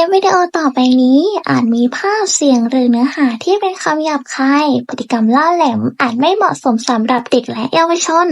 ลิปวิดีโอต่อไปนี้อาจมีภาพเสียงหรือเนื้อหาที่เป็นคำหยาบคาย พฤติกรรมล่าแหลมอาจไม่เหมาะสมสำหรับเด็กและเยาวชน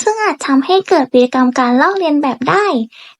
ซึ่งอาจทำให้เกิดพฤติกรรมการลอกเลียนแบบได้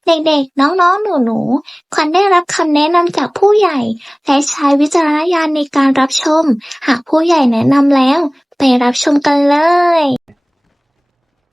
เด็กๆ น้องๆ หนูๆ ควรได้รับคำแนะนำจากผู้ใหญ่ และใช้วิจารณญาณในการรับชม หากผู้ใหญ่แนะนำแล้ว ไปรับชมกันเลย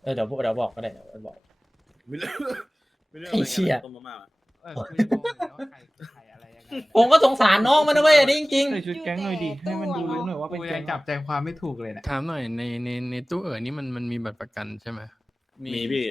เออเดี๋ยวพวกเดี๋ยวบอกก็ได้เดี๋ยวบอก ไม่เลือกไม่เลือกไอ้เชี่ยต้มมาม่าอะเออคุยกันว่าใครใครอะไรยังไง ผมก็สงสารน้องมันนะเว้ยอันนี้จริง ใส่ชุดแก๊งหน่อยดิให้มันดูรู้หน่อยว่าเป็นกูแก๊ยังงจับใจความไม่ถูกเลยนะ ถามหน่อยในในในตู้เอ๋อนี่มันมันมีบัตรประกันใช่ไหมมีพี่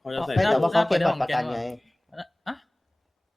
เขาจะใส่ไม่แต่ว่าเขาเก็บน่าบัตรประกันเปิดได้ไงๆอะอะ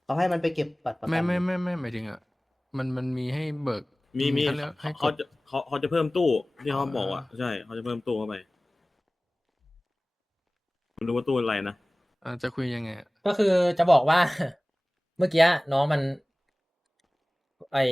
เขาให้มันไปเก็บบัตรประกันไม่ไม่ไม่ไม่หมายถึงอะมันมันมีให้เบิกมีมีเขาเรียกให้กเขาด จะเขาเขาจะเพิ่มตู้ที่เขาอ่าบอกอะใช่เขาจะเพิ่มตู้เข้าไปไม่รู้ว่าตู้อะไรนะ อ่าจะคุยยังไงอะก็คือจะบอกว่า เมื่อกี้น้องมัน ไอ้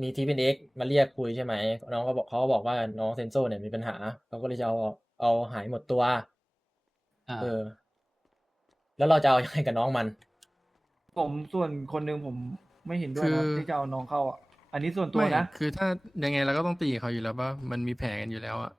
มีทีเป็นเอ็กมาเรียกคุยใช่ไหมน้องก็บอกเขาก็บอกว่าน้องเซนโซเนี่ยมีปัญหาเขาก็เลยจะเอาเอาหายหมดตัวเออ แล้วเราจะเอายังไงกับน้องมัน ผมส่วนคนหนึ่งผมไม่เห็นด้วยนะที่จะเอาน้องเข้าอะ อันนี้ส่วนตัวไม่นะ คือถ้ายังไงเราก็ต้องตีเขาอยู่แล้วป่ะมันมีแผลกันอยู่แล้วอะ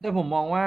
แต่ผมมองว่า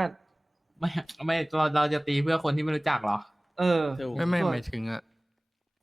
ไม่ไม่เราเราจะตีเพื่อคนที่ไม่รู้จักเหรอ เออไม่ไม่ส่วน หมายถึงอะ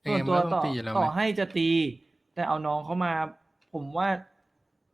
ยังส่วไงนมัตันวก็ต้อต่องตีอยู่แล้วต่อไหมให้จะตี แต่เอาน้องเขามา ผมว่า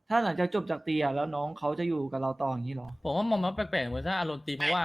ถ้าหลังจากจบจากตีอะแล้วน้องเขาจะอยู่กับเราต่ออย่างนี้เหรอ ผมว่ามองมันแปลกๆเหมือนถ้าอารมณ์ตีเพราะว่า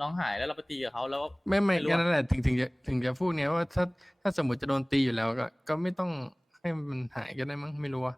น้องหายแล้วเราไปตีกับเขาแล้วไม่ไม่ไม่รู้ก็อะนั่นแหละถึงถึงจะถึงจะพูดเนี้ยว่าถ้าถ้าสมมติจะโดนตีอยู่แล้วก็ก็ไม่ต้องให้มันหายก็ได้มั้งไม่รู้อะ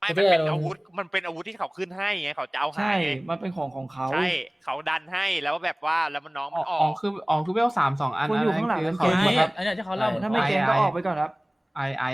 ไม่ไม่มันใช่เป็นเราอาวุธ มันเป็นอาวุธที่เขาขึ้นให้ไงเขาจะเอาหาใช่ ยไงมันเป็นของของเขา ใช่ เขาดันให้แล้วแบบว่าแล้วมันน้องอ๋มัอนออ๋ออก คืออ๋อคือเวลสามสองอันคนอยู่ข้างหลังคืนั้นเขาเก่งไม่ปะครับอันนี้ที่เขาเล่าเหมือนถ้าไม่แกงก็ออกไปก่อนครับ ไอไอ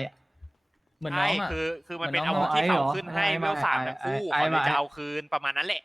เหมือนน้ใช่องอะ คือคือมันเหมืเป็อนนน้อาองวุธที่ไอ้เหรเขาอขึ้นให้ไอ้เวมาลสามไอ้ทั้งคู่ไอ้เขาเลยไอ้ จะเอาคืนประมาณนั้นแหละ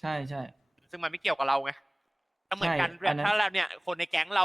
ใช่ใช่ ซึ่งมันไม่เกี่ยวกับเราไงก็เหมือนกันใช่อันนั้นถ้าเราเนี่ย คนในแก๊งเรา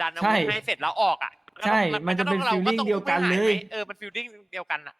ดันอาใช่วุธให้เสร็จแล้วออกอะก็ต้องใช่มันจะเป็นก็ต้อง feeling ราก็ต้องเดียวกันไม่หาเลยไหมเออมันฟิลลิ่งเดียวกันอะ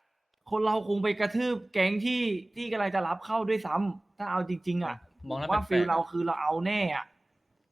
คนเราคงไปกระทืบแก๊งที่ที่กำลังจะรับเข้าด้วยซ้ำถ้าเอาจริง ๆ อะมองแล้วว่าแปลกๆฟิลเราคือเราเอาแน่อะ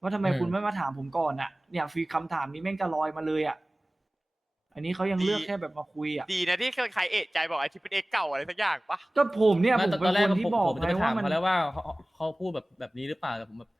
ว่าทำไมเออ คุณไม่มาถามผมก่อนอะเนี่ยฟีลคำถามนี้แม่งจะลอยมาเลยอะ อันนี้เขายังดีเลือกแค่แบบมาคุยอะ ดีนะที่ใครเอะใจบอกไอ้ที่เป็นเอ็กเก่าอะไรสักอย่างปะก็ผมเนี่ยไม่ผมแต่เป็ตอนนแรกคนที่ผมบอกผมจะไงไปถาว่ามมันเขาแล้วว่าเขาเขาพูดแบบแบบนี้หรือเปล่าแต่ผมแบบ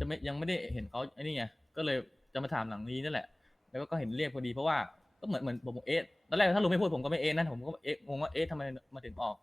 จะไม่ยังไม่ได้เห็นเขาไอ้นี่ไงก็เลยจะมาถามหลังนี้นั่นแหละ แล้วก็เห็นเรียกพอดีเพราะว่าก็เหมือนเหมือนผมเอ๊ะตอนแรกถ้าลุงไม่พูดผมก็ไม่เอ๊ะนั่นผมก็เอ๊ะงงว่าเอ๊ะทำไมมาถึงออก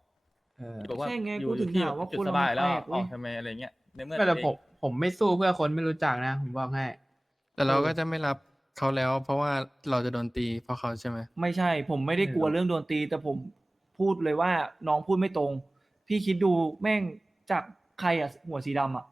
เออบอกว่าใช่ไงอกูยู่อถึยู่งที่ถามว่าจุดคนสเราบายแล้วแปลกอเว้อยกทำไมอะไรเงี้ยในเมื่อไม่แต่ตัวเองผมผมไม่สู้เพื่อคนไม่รู้จักนะ ผมบอกให้ แต่เราก็จะไม่รับ เขาแล้ว เพราะว่าเราจะโดนตีเพราะเขาใช่ไหม ไม่ใช่ ผมไม่ได้กลัวเรื่องโดนตี แต่ผมพูดเลยว่าน้องพูดไม่ตรง พี่คิดดูแม่งจากใครอะหัวสีดำอะ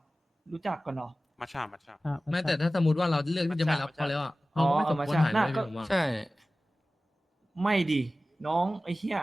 รู้จักกันเหรอมาชามาชาไม่แต่ถ้าสมมติว่าเราเลือกที่จะไม่รับเขาแล้วอะอ๋อเขาก็ไม่สมควรเอามาหายน่ะไปก็ผมว่าใช่ ไม่ดิน้องไอ้เหี้ย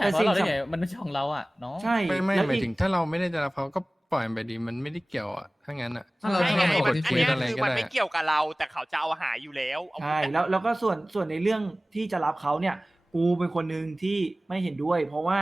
หายเพราะเราได้ไงมันไม่ใช่ของเราอะน้อง ใช่ไม่ไม่แล้วหมายอีก ถึงถ้าเราไม่ได้จะรับเขาก็ ปล่อยมันไปดีมันไม่ได้เกี่ยวอะถ้างั้นอะ ถ้าเราใช่ถ้าไงเรามันที่อันคุยเนี้ยอะไรคือก็มันได้ไม่เกี่ยวกับเรา แต่เขาจะเอาหายอยู่แล้วเอาใช่แล้วแล้วก็ส่วนส่วนในเรื่องที่จะรับเขาเนี่ย กูเป็นคนหนึ่งที่ไม่เห็นด้วย เพราะว่า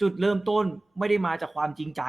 จุดเริ่มต้นไม่ได้มาจากความจริงใจ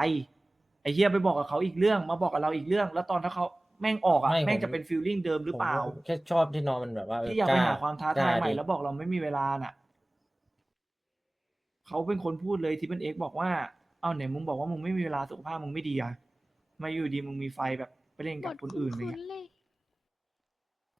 ไอ้เหี้ยไปบอกกับเขาอีกเรื่องมาบอกกับเราอีกเรื่อง แล้วตอนถ้าเขาแม่งออกอะไม่ผม แม่งจะเป็นฟีลลิ่งเดิมหรือเปล่า ผมแค่ชอบที่น้องมันแบบว่าเที่อยากไปล้หาความท้าทายใหม่กล้แล้วบอกเราไม่มีเวลาน่ะ เขาเป็นคนพูดเลยที่เป็นเอ็กบอกว่า เอ้าไหนมึงบอกว่ามึงไม่มีเวลาสุขภาพมึงไม่ดีอะมาอยู่ดีมึงมีไฟแบบไปเล่นกับคนอื่นอะไรเงี้ย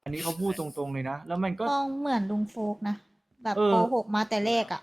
อันนี้เขาพูดตรงๆเลยนะ แล้วมันก็ มองเหมือนลุงโฟกนะ แบบเออ โกหกมาแต่แรกอะ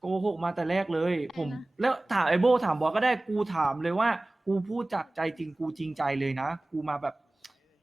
โกหกมาแต่แรกเลย ผมนะแล้วถามไอโบถามบอกก็ได้กูถามเลยว่า กูพูดจากใจจริงกูจริงใจเลยนะ กูมาแบบ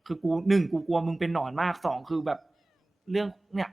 คือกูหนึ่งกูกลัวมึงเป็นหนอนมากสองคือแบบ เรื่องเนี่ย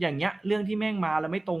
อย่างเงี้ย เรื่องที่แม่งมาแล้วไม่ตรง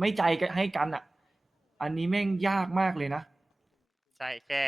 ไม่ใจกันให้กันอะ อันนี้แม่งยากมากเลยนะ ใช่แค่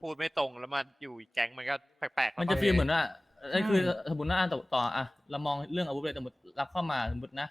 พูดไม่ตรงแล้วมาอยู่อีกแก๊งมันก็แปลกๆมันจะฟีลเหมือนว่าไอ้ใช่คือสมมติว่าอ่านต่อต่ออะเรามองเรื่องอาวุธเลยสมมติรับเข้ามาสมมตินะ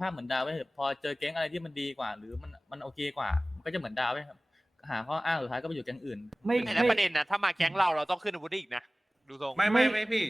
ภาพเหมือนดาวไว้เถอะพอเจอแก๊งอะไรที่มันดีกว่า หรือมันมันโอเคกว่า มันก็จะเหมือนดาวไว้ครับหาข้ออ้างสุดท้ายก็ไปอยู่แก๊งอื่น ไม่แต่ไม่ประเด็นนะถ้ามาแก๊งเราเราต้องขึ้นอาวุธได้อีกนะดูทรงไม่ไม่ไม่พี่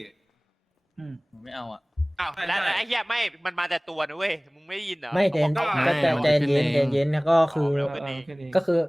อืมผมไม่เอาอะ อ้าวใช่แล้วใช่แล้วไอ้เหี้ยไม่ มันมาแต่ตัวนะเว้ย มึงไม่ได้ยินเหรอไม่เจนขาบอกก็ใจไม่ใจเย็นมันใจขึ้นเองเย็นนะก็คือเร็วเอขึ้นอเองแค่นี้ก็คือ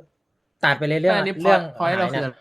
ตัดไปเลยเรื่องแต่อันนี้เรื่องพอยต์เราหายคือนะ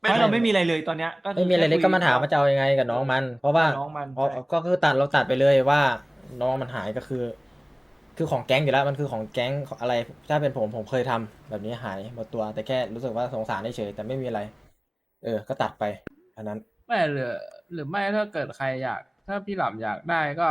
เพราะเราไม่มีอะไรเลยตอนเนี้ยก็คืไม่มีอะไรเลยก็มาถามว่าจะเอายังไงกับน้องมัน เพราะว่าน้องมันเพราะใช่ก็คือตัดเราตัดไปเลยว่า น้องมันหายก็คือ คือของแก๊งอยู่แล้วมันคือของแก๊งอะไรถ้าเป็นผมผมเคยทำแบบนี้หายหมดตัว แต่แค่รู้สึกว่าสงสารเฉยๆแต่ไม่มีอะไร เออ ก็ตัดไปอันนั้น ไม่หรือหรือไม่ถ้าเกิดใครอยาก ถ้าพี่หลำอยากได้ก็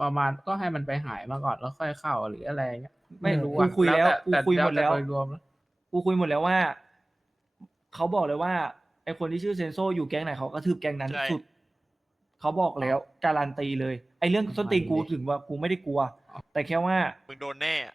ประมาณก็ให้มันไปหายมาก่อนแล้วค่อยเข้าหรืออะไรเงี้ยไม่รู้กูอะคุยแล้วต่กูคุยหมดแล้วต่โดยรวมนะกูคุยหมดแล้วว่าเขาบอกเลยว่าไอคนที่ชื่อเซนโซอยู่แก๊งไหนเขาก็ทืบแก๊งนั้นใช่ สุด เขาบอกแล้วการันตีเลยไอเรื่องส้นตีนกูถึงว่ากูไม่ได้กลัว แต่แค่ว่า มึงโดนแน่อะ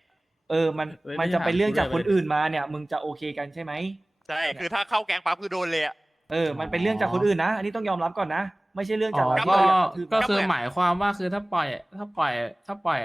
เออมันเอ้ยมันไม่จะเป็นถามเรื่องจากกูคด้วยนอื่นมาเนี่ย มึงจะโอเคกันใช่ไหม ใช่ คือถ้าเข้าแก๊งปั๊บคือโดนเลยอะ เออ มันเป็นเรื่องจากคนอื่นนะ อันนี้ต้องยอมรับก่อนนะ ไม่ใช่เรื่องอ๋จากอเราก็ที่เราอยากกระทืบก็นะคือเหมือนหมายความว่าคือถ้าปล่อย ถ้าปล่อย ถ้าปล่อย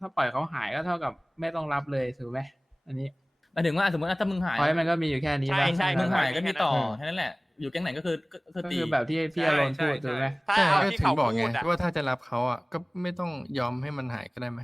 ถ้าปล่อยเขาหายก็เท่ากับไม่ต้องรับเลยถูกไหมอันนี้หมายถึงว่าสมมติว่าถ้ามึงหายพอยมันก็มีอยู่แค่นี้ใช่ป่ะใช่มึงหายก็มีต่ออืมแค่นั้นแหละ อยู่แก๊งไหนก็คือก็ก็ก็ตีคือแบบที่พี่อารมณ์พูดถูกไหมถ้าใช่เอาก็ที่ถึงเขาบอกไงพูดอะว่าถ้าจะรับเขาอะก็ไม่ต้องยอมให้มันหายก็ได้ไหม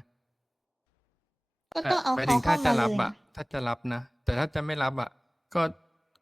ก็ต้องเอาหมายเขาถึงเข้าถ้าจะมาเลรับยอะ ถ้าจะรับนะแต่ถ้าจะไม่รับอะ ก็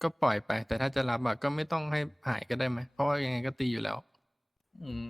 ก็ปล่อยไป แต่ถ้าจะรับอะก็ไม่ต้องให้หายก็ได้ไหมเพราะว่ายังไงก็ตีอยู่แล้ว อืม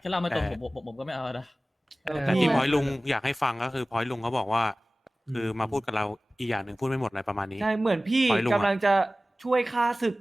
แค่เราไม่ตรงผมผมผมผมก็ไม่เอานะเออแต่แต่พี่ที่พี่พอยลุงอยากให้ฟังก็คือพอยลุงเขาบอกว่า คือมาพูดกับเราอีกอย่างหนึ่งพูดไม่หมดอะไรประมาณนี้ ใช่เหมือนพี่ปล่อยลุงอะกำลังจะช่วยฆ่าศึก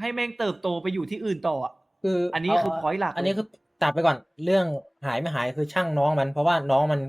ให้แม่งเติบโตไปอยู่ที่อื่นต่ออะคืออันนี้คือ point หลักอันนี้เลยคือตัดไปก่อนเรื่องหายไม่หายคือช่างน้องมัน เพราะว่าน้องมัน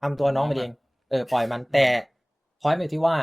ทำตัวน้องมันเอง เออปล่อยมันแต่พอยต์อยู่ที่ว่า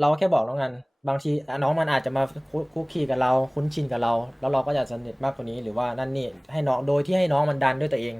เราแค่บอกน้องกัน บางทีอะน้องมันอาจจะมาคุคุกคีกับเราคุ้นชินกับเรา แล้วเราก็อยากสนิทมากกว่านี้หรือว่านั่นนี่ให้น้องโดยที่ให้น้องมันดันด้วยตัวเอง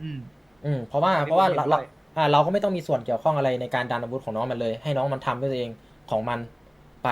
อืม อืมเพราะว่าอันนี้เพราะว่าผมเห็นเราด้วยอ่าเราก็ไม่ต้องมีส่วนเกี่ยวข้องอะไรในการดันอาวุธของน้องมันเลย ให้น้องมันทำด้วยตัวเองของมันไป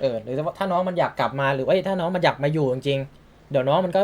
เออหรือว่าถ้าน้องมันอยากกลับมาหรือว่าถ้าน้องมันอยากมาอยู่จริงๆเดี๋ยวน้องมันก็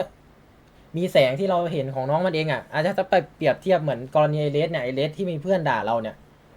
มีแสงที่เราเห็นของน้องมันเองอะอาจจะถ้าไปเปรียบเทียบเหมือนกรณีไอเลสเนี่ยไอเลสที่มีเพื่อนด่าเราเนี่ย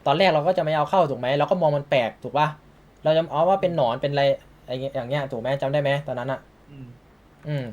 ตอนแรกเราก็จะไม่เอาเข้าถูกไหมเราก็มองมันแปลกถูกปะเราจะเอาว่าเป็นหนอนเป็นอะไรอะไรเงี้ยอย่างเงี้ยถูกไหมจำได้ไหมตอนนั้นอะอืมอืม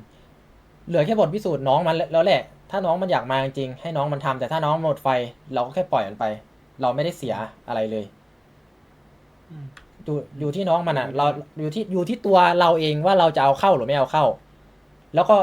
เหลือแค่บทพิสูจน์น้องมันแล้วแหละ ถ้าน้องมันอยากมาจริงๆให้น้องมันทำแต่ถ้าน้องหมดไฟ เราก็แค่ปล่อยมันไป เราไม่ได้เสียอะไรเลยอืม อยู่อยู่ที่น้องมันอะ เราอยู่ที่อยู่ที่ตัวเราเองว่าเราจะเอาเข้าหรือไม่เอาเข้า แล้วก็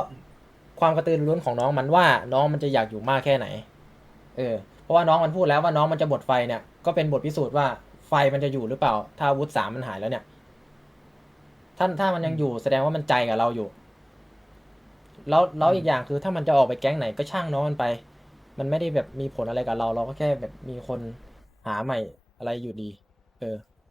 ความกระตือรือร้นของน้องมันว่า น้องมันจะอยากอยู่มากแค่ไหน เออเพ ราะว่าน้องมันพูดแล้วว่าน้องมันจะหมดไฟเนี่ยก็เป็นบทพิสูจน์ว่าไฟมันจะอยู่หรือเปล่า ถ้าอาวุธสามมันหายแล้วเนี่ยท่านถ้ามันยังอยู่แสดงว่ามันใจกับเราอยู่ แล้วแล้วอีกอย่างคือถ้ามันจะออกไปแก๊งไหนก็ช่างน้องมันไป มันไม่ได้แบบมีผลอะไรกับเรา เราก็แค่แบบมีคนหาใหม่อะไรอยู่ดี เออ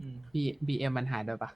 อืมบีบีเอ็มมันหายด้วยปะ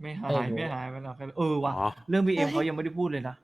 ไม่หาไม่ยรู้ไม่หายมันเอาแค่เออว่ะอ๋อเรื่องบีเอ็มเขายังไม่ได้พูดเลยนะ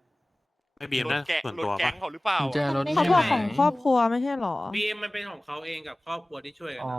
ไม่บีมรนะถแก๊งส่วนรถตัวแก๊ปะ งเขาหรือเปล่ากุญแจรถเขาบอกของครอบครัวไม่ใช่หรอ บีเอ็มมันเป็นของเขาเองกับครอบครัวที่ช่วยกันอ๋อ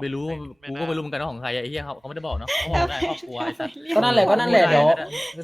ไม่รู้ไม่กูน่าก็ไม่รู้เหมือนกันว่าของใครอะไอ้เหี้ยเขาเขาไม่ได้บอกเนาะเขาบอกได้ครอบครัวไอ้สัตว์ ก็นั่นแหละก็นั่นแหละเดี๋ยว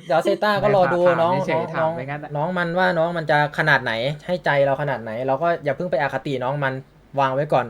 เดี๋ยวเซต้าก็รอดูถามน้องเฉน้อยงๆถาน้มองไปงั้นอะน้องมันว่าน้องมันจะขนาดไหนให้ใจเราขนาดไหน เราก็อย่าเพิ่งไปอคติน้องมันวางไว้ก่อน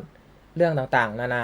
เรื่องต่างๆนานา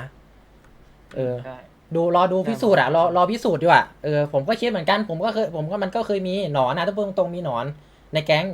เออ ใช่ ดูรอดูพิสูจน์อะรอรอพิสูจน์ดีกว่าเออผมก็คิดเหมือนกันผมก็เคยผมก็มันก็เคยมีหนอนนะถ้าพูดตรงๆมีหนอน ในแก๊ง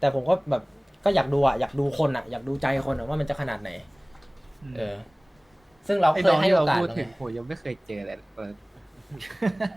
แต่ผมก็แบบก็อยากดูอะอยากดูคนอะอยากดูใจคนอะว่ามันจะขนาดไหน เออ ซึ่งเราไอ้เคน้ยองให้ที่โอเรากาสพูดแล้วถึไงงผมยังไม่เคยเจอเลยเปิด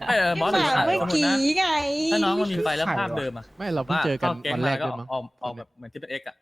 ไม่เออบอสที่หรือมาขายเมื่อสมมุติกี้นะไง ถ้าน้องมันมีไฟแล้วใครภาพวะเดิมอะไม่เราเพิ่งเจอกันว่าข้าแก๊งวันแรกมาด้วยมั้ง ออกออกแบบเหมือนที่เป็นเอ็กอะ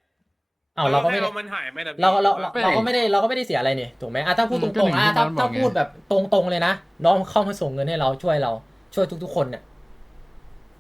อ้าวเราก็ไม่ได้ให้มันหายไหมนะพี่ เราเราเราไม่เราก็ไม่ได้เราก็ไม่ได้เสียอะไรนี่ถูกไหมอะถ้าพูดตอืมก็รงหนึ่ๆงอะถ้าที่น้องบถ้าอกไง พูดแบบตรงๆเลยนะ น้องเข้ามาส่งเงินให้เราช่วยเราช่วยทุกๆคนเนี่ย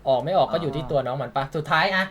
ออกไม่ออกก็อยู่ที่ตัวน้องมันปะสุดท้ายอะ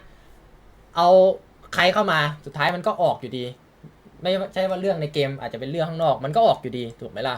เอาใครเข้ามาสุดท้ายมันก็ออกอยู่ดี ไม่ใช่ว่าเรื่องในเกมอาจจะเป็นเรื่องข้างนอก มันก็ออกอยู่ดีถูกไหมล่ะ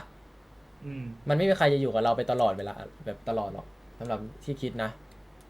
อืมมันไม่มีใครจะอยู่กับเราไปตลอดเวลาแบบตลอดหรอกสำหรับที่คิดนะ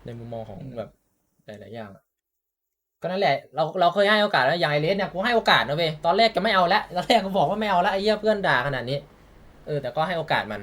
ในมุมมองของอืมแบบหลายๆอย่างอะก็นั่นแหละ เราเราเคยให้โอกาสแล้วอย่างไอเลสเนี่ยกูให้โอกาสนะเว้ยตอนแรกก็ไม่เอาละตอนแรกก็บอกว่าไม่เอาละไอ้เหี้ยเพื่อนด่าขนาดนี้เออแต่ก็ให้โอกาสมัน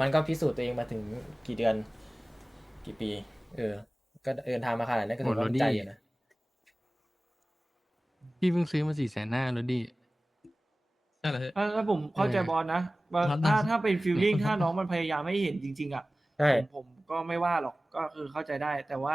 มันก็พิสูจน์ตัวเองมาถึงกี่เดือน กี่ปี เออ ก็เดินทางมาขนาดนั้นก็ถือว่าโหมั่นใจโรดี้อยู่นะพี่เพิ่งซื้อมาสี่แสนห้าแล้วดิใช่เหรอถ้าถ้าผมเข้าใจเออบอลนะว่าร้อนถ้านะถ้าเป็นฟีลลิ่งถ้าน้องมันพยายามไม่เห็นจริง ๆ อะใช่ผมผมก็ไม่ว่าหรอกก็คือเข้าใจได้ แต่ว่า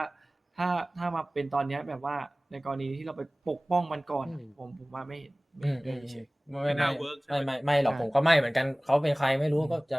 ถ้าถ้ามาเป็นตอนเนี้ยแบบว่าในกรณีที่เราไปปกป้องมันก่อนอะผมผมว่าไม่เห็นไม่อืมเห็นอืด้วยมเฉยไม่ไม่ไม่น่าไม่ work ใช่ไม่ไหม ไม่ไม่หรอกใช่ผมก็ไม่เหมือนกันเขาเป็นใครไม่รู้ก็จะ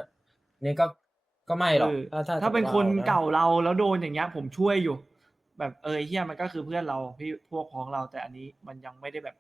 นี่ก็ ก็ไม่หรอกเออถ้าถ้าถ้าเป็นสมมุคตินว่อะเก่าเราแล้วโดนอย่างเงี้ย ผมช่วยอยู่ แบบเออไอ้เฮียมันก็คือเพื่อนเราพี่พวกพ้องเราแต่อันนี้มันยังไม่ได้แบบ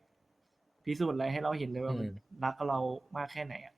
พิสูจน์อะไรให้เราเห็นเลยว่ามันอืมรักกับเรามากแค่ไหนอะ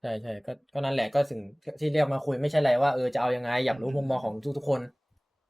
ใช่ใช่ก็ก็นั่นแหละก็สิ่งที่เรียกมาคุยไม่ใช่อะไรว่าเออจะเอายังไง อยากรู้มุมมองของทุกทุกๆคน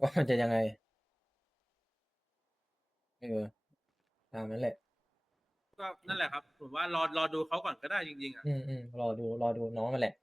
ว่ามันจะยังไงเออตามนั้นแหละก็นั่นแหละครับผมว่ารอรอดูเขาก่อนก็ได้จริงๆอะอืมอืมรอดูรอดูน้องมันแหละ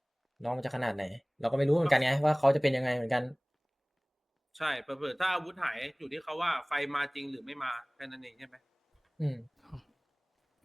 น้องมันจะขนาดไหน เราก็ไม่รู้เหมือนกันไงว่าเขาจะเป็นยังไงเหมือนกันใช่เผื่อๆถ้าอาวุธหายอยู่ที่เขาว่าไฟมาจริงหรือไม่มาแค่นั้นเองใช่ไหมอืม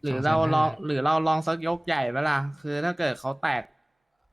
หรือ250,000เราลองหรือเราลองสักยกใหญ่ไหมล่ะคือถ้าเกิดเขาแตก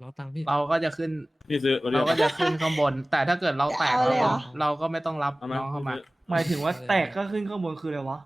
เราตังค์พี่ เราก็จะขึ้น พี่ซื้อเราก็จะขึ้นข้างบน แต่ถ้าเกิดเราแตกจะเอาเราเลยเหรก็อเราก็ไม่ต้องรับน้องเข้ามา หมายถึงว่าแตกก็ขึ้นข้างบนคืออะไรวะ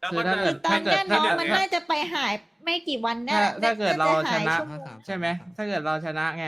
แล้วคือก็ถ้าจะเกิดตอนเนี้ยน้องถ้าเกิดมันน่าจะไปหายไม่กี่วันเนี่ถ้ายถ้าเกิดเราชนะาจหายชั่วโมง ใช่ไหมถ้าเกิดเราชนะไง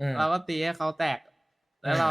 อืม เราก็ตีให้เขาแตก แล้วอืมเรา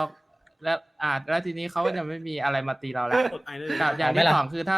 แล้วอ่าแล้วทีนี้เขาก็จะไม่มีอะไรมาตีเราแล้วกับอย่างเอาไหมที่ล่ะสองคือถ้า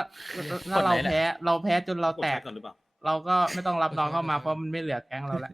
ถ้าเราแพ้เราแพ้จนเราแตกก่อนหรือเปล่าเราก็ไม่ต้องรับน้องเข้ามาเพราะมันไม่เหลือแก๊งเราแล้ว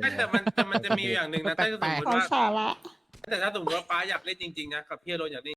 ไม่แต่มันแต่มันจะมีอย่างหนึ่งนะถ้าสมมติขอว่าสาระ แต่ถ้าสมมติว่าป้าอยากเล่นจริงๆนะกับพี่อโรนอยากเล่น